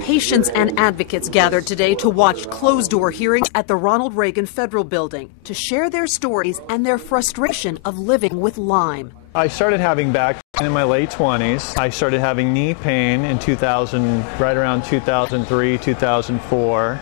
Patients and advocates gathered today to watch closed door hearings at the Ronald Reagan Federal Building to share their stories and their frustration of living with Lyme. I started having back in my late 20s. I started having knee pain in 2000, right around 2003, 2004.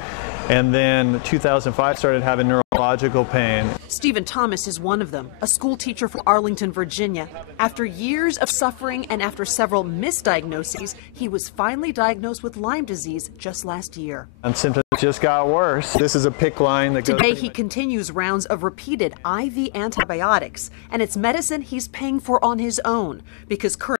And then 2005 started having neurological pain. Stephen Thomas is one of them, a school teacher from Arlington, Virginia. After years of suffering and after several misdiagnoses, he was finally diagnosed with Lyme disease just last year. And symptoms just got worse. This is a PICC line that goes. Today he continues rounds of repeated IV antibiotics, and it's medicine he's paying for on his own because current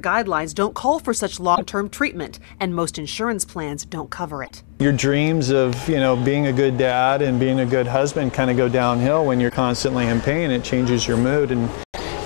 guidelines don't call for such long-term treatment, and most insurance plans don't cover it. Your dreams of, you know, being a good dad and being a good husband kind of go downhill when you're constantly in pain. It changes your mood and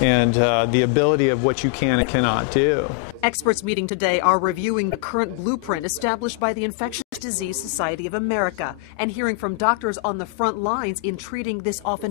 and uh, the ability of what you can and cannot do. Experts meeting today are reviewing the current blueprint established by the Infectious Disease Society of America and hearing from doctors on the front lines in treating this often